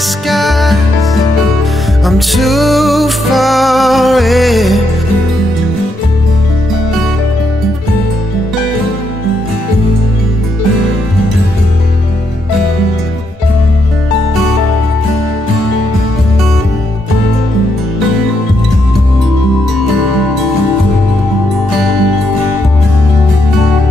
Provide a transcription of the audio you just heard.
Skies. I'm too.